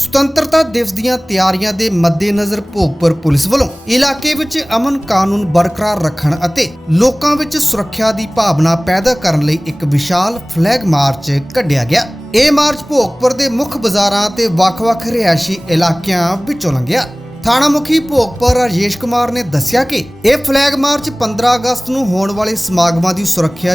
ਸੁਤੰਤਰਤਾ ਦਿਵਸ ਦੀਆਂ ਤਿਆਰੀਆਂ ਦੇ ਮੱਦੇਨਜ਼ਰ ਭੋਗਪੁਰ ਪੁਲਿਸ ਵੱਲੋਂ ਇਲਾਕੇ ਵਿੱਚ ਅਮਨ ਕਾਨੂੰਨ ਬਰਕਰਾਰ ਰੱਖਣ ਅਤੇ ਲੋਕਾਂ ਵਿੱਚ ਸੁਰੱਖਿਆ ਦੀ ਭਾਵਨਾ ਪੈਦਾ ਕਰਨ ਲਈ ਇੱਕ ਵਿਸ਼ਾਲ ਫਲੈਗ ਮਾਰਚ ਕੱਢਿਆ ਗਿਆ। ਇਹ ਮਾਰਚ ਭੋਗਪੁਰ ਦੇ ਮੁੱਖ ਬਾਜ਼ਾਰਾਂ ਤੇ ਵੱਖ-ਵੱਖ ਰਿਹਾਇਸ਼ੀ ਇਲਾਕਿਆਂ ਵਿੱਚੋਂ ਲੰਘਿਆ। ਥਾਣਾ ਮੁਖੀ ਭੋਗਪੁਰ ਰਾਜੇਸ਼ ਕੁਮਾਰ ਨੇ ਦੱਸਿਆ ਕਿ ਇਹ ਫਲੈਗ ਮਾਰਚ 15 ਅਗਸਤ ਨੂੰ ਹੋਣ ਵਾਲੇ ਸਮਾਗਮਾਂ ਦੀ ਸੁਰੱਖਿਆ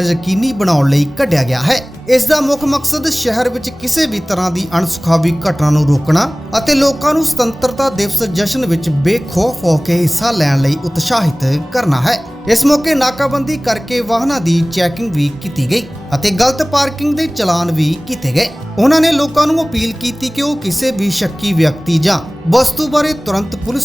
ਯਕੀਨੀ ਬਣਾਉਣ ਲਈ ਕੱਢਿਆ ਗਿਆ ਹੈ। ਇਸ ਦਾ ਮੁੱਖ ਮਕਸਦ ਸ਼ਹਿਰ ਵਿੱਚ ਕਿਸੇ ਵੀ ਤਰ੍ਹਾਂ ਦੀ ਅਣਸੁਖਾਵੀ ਘਟਨਾ ਨੂੰ ਰੋਕਣਾ ਅਤੇ ਲੋਕਾਂ ਨੂੰ ਸੁਤੰਤਰਤਾ ਦਿਵਸ ਜਸ਼ਨ ਵਿੱਚ ਬੇਖੌਫ ਹੋ ਕੇ ਹਿੱਸਾ ਲੈਣ ਲਈ ਉਤਸ਼ਾਹਿਤ ਕਰਨਾ ਹੈ। ਇਸ ਮੌਕੇ ਨਾਕਾਬੰਦੀ ਕਰਕੇ ਵਾਹਨਾਂ ਦੀ ਚੈਕਿੰਗ ਵੀ ਕੀਤੀ ਗਈ ਅਤੇ ਗਲਤ ਪਾਰਕਿੰਗ ਦੇ ਚਲਾਨ ਵੀ ਕੀਤੇ ਗਏ। ਉਹਨਾਂ ਨੇ ਲੋਕਾਂ ਨੂੰ ਅਪੀਲ ਕੀਤੀ ਕਿ ਉਹ ਕਿਸੇ ਵੀ ਸ਼ੱਕੀ ਵਿਅਕਤੀ ਜਾਂ ਵਸਤੂ ਬਾਰੇ ਤੁਰੰਤ ਪੁਲਿਸ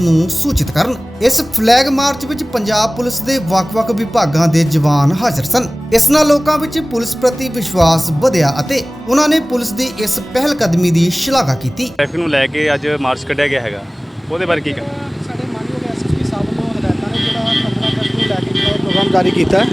ਨੂੰ ਸੂਚਿਤ ਕਰਨ। ਇਸ ਫਲੈਗ ਮਾਰਚ ਵਿੱਚ ਪੰਜਾਬ ਪੁਲਿਸ ਦੇ ਵੱਖ-ਵੱਖ ਵਿਭਾਗਾਂ ਦੇ ਜਵਾਨ ਹਾਜ਼ਰ ਸਨ। ਇਸ ਨਾਲ ਲੋਕਾਂ ਵਿੱਚ ਪੁਲਿਸ ਪ੍ਰਤੀ ਵਿਸ਼ਵਾਸ ਵਧਿਆ ਅਤੇ ਉਹਨਾਂ ਨੇ ਪੁਲਿਸ ਦੀ ਇਸ ਪਹਿਲ ਕਦਮੀ ਦੀ ਸ਼ਲਾਘਾ ਕੀਤੀ। ਟ੍ਰੈਫਿਕ ਨੂੰ ਲੈ ਕੇ ਅੱਜ ਮਾਰਚ ਕੱਢਿਆ ਗਿਆ ਹੈਗਾ। ਉਹਦੇ ਬਾਰੇ ਕੀ ਕਹਿਣਾ? ਸਾਡੇ ਮਾਨਯੋਗ ਐਸਐਸਪੀ ਸਾਹਿਬ ਵੱਲੋਂ ਹਦਾਇਤਾਂ ਨੇ ਜਿਹੜਾ 15 ਅਗਸਤ ਨੂੰ ਲੈ ਕੇ ਜਿਹੜਾ ਪ੍ਰੋਗਰਾਮ ਜਾਰੀ ਕੀਤਾ ਹੈ।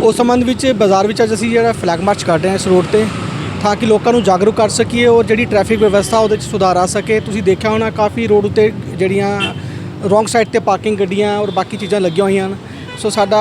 ਉਸ ਸੰਬੰਧ ਵਿੱਚ ਬਾਜ਼ਾਰ ਵਿੱਚ ਅੱਜ ਅਸੀਂ ਜਿਹੜਾ ਫਲੈਗ ਮਾਰਚ ਕੱਢ ਰਹੇ ਹਾਂ ਇਸ ਰੋਡ ਤੇ। ਤਾਂ ਕਿ ਲੋਕਾਂ ਨੂੰ ਜਾਗਰੂਕ ਕਰ ਸਕੀਏ ਔਰ ਜਿਹੜੀ ਟ੍ਰੈਫਿਕ ਵਿਵਸਥਾ ਉਹਦੇ 'ਚ ਸੁਧਾਰ ਆ ਸਕੇ। ਤੁਸੀਂ ਦੇਖਿਆ ਹੋਣਾ ਕਾਫੀ ਰੋਡ ਉੱਤੇ ਜਿਹੜੀਆਂ ਰੋਂਗ ਸਾਈਡ ਤੇ ਪਾਰਕਿੰਗ ਗੱਡੀਆਂ ਔਰ ਬਾਕੀ ਚੀਜ਼ਾਂ ਲੱਗੀਆਂ ਹੋਈਆਂ ਹਨ। ਸੋ ਸਾਡਾ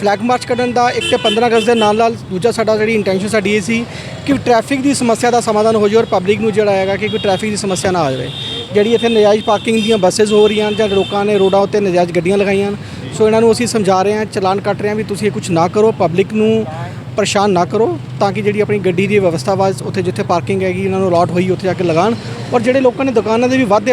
ਫਲੈਗ ਮਾਰਚ ਕੱਢਣ ਦਾ ਇੱਕ ਤੇ 15 ਅਗਸਤ ਦੇ ਨਾਲ ਨਾਲ ਦੂਜਾ ਸਾਡਾ ਜਿਹੜੀ ਇੰਟੈਂਸ਼ਨ ਸਾਡੀ ਇਹ ਸੀ ਕਿ ਟ੍ਰੈਫਿਕ ਦੀ ਸਮੱਸਿਆ ਦਾ ਸਮਾਧਾਨ ਹੋ ਜਾਵੇ ਔਰ ਪਬਲਿਕ ਨੂੰ ਜਿਹੜਾ ਹੈਗਾ ਕਿ ਕੋਈ ਟ੍ਰੈਫਿਕ ਦੀ ਸਮੱਸਿਆ ਨਾ ਆ ਜਾਵੇ। ਜਿਹੜੀ ਇੱਥੇ ਨਜਾਇਜ਼ ਪਾਰਕਿੰਗ ਦੀਆਂ ਬੱਸਸ ਹੋ ਰਹੀਆਂ ਹਨ ਜਾਂ ਲੋਕਾਂ ਨੇ ਰੋਡਾਂ ਉੱਤੇ ਨਜਾਇਜ਼ ਗੱਡੀਆਂ ਲਗਾਈਆਂ ਹਨ। ਸੋ ਇਹਨਾਂ ਨੂੰ ਅਸੀਂ ਸਮਝਾ ਰਹੇ ਹਾਂ, ਚਲਾਨ ਕੱਟ ਰਹੇ ਹਾਂ ਵੀ ਤੁਸੀਂ ਇਹ ਕੁਝ ਨਾ ਕਰੋ। ਪਬਲਿਕ ਨੂੰ ਪਰੇਸ਼ਾਨ ਨਾ ਕਰੋ ਤਾਂ ਕਿ ਜਿਹੜੀ ਆਪਣੀ ਗੱਡੀ ਦੀ ਵਿਵਸਥਾ ਵਾ ਉੱਥੇ ਜਿੱਥੇ ਪਾਰਕਿੰਗ ਹੈਗੀ, ਇਹਨਾਂ ਨੂੰ ਅਲਾਟ ਹੋਈ, ਉੱਥੇ ਜਾ ਕੇ ਲਗਾਉਣ। ਔਰ ਜਿਹੜੇ ਲੋਕਾਂ ਨੇ ਦੁਕਾਨਾਂ ਦੇ ਵੀ ਵਾਧੇ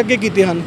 ਅੱਗੇ ਕੀਤੇ ਹਨ,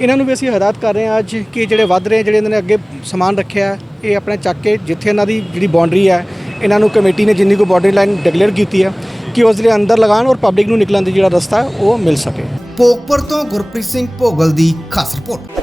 ਇਹਨਾਂ ਨੂੰ ਵੀ ਅਸੀਂ ਹਦਾਇਤ ਕਰ ਰਹੇ ਹਾਂ ਅੱਜ ਕਿ ਜਿਹੜੇ ਵੱਧ ਰਹੇ, ਜਿਹੜੇ ਇਹਨਾਂ ਨੇ ਅੱਗੇ ਸਮਾਨ ਰੱਖਿਆ, ਇਹ ਆਪਣਾ ਚੱਕ ਕੇ ਜਿੱਥੇ ਇਹਨਾਂ ਦੀ ਜਿਹੜੀ ਬਾਉਂਡਰੀ ਹੈ, ਇਹਨਾਂ ਨੂੰ ਕਮੇਟੀ ਨੇ ਜਿੰਨੀ ਕੋ ਬਾਉਂਡਰੀ ਲਾਈਨ ਡਿਕਲੇਅਰ ਕੀਤੀ ਹੈ, ਕਿ ਉਸ ਦੇ ਅੰਦਰ ਲਗਾਉਣ ਔਰ ਪਬਲਿਕ ਨੂੰ ਨਿਕਲਣ ਦੀ ਜਿਹੜਾ ਰਸਤਾ ਉਹ ਮਿਲ ਸਕੇ। ਭੋਗਪੁਰ ਤੋਂ ਗੁਰਪ੍ਰੀਤ ਸਿੰਘ ਭੋਗਲ ਦੀ ਖਾਸ ਰਿਪੋਰਟ।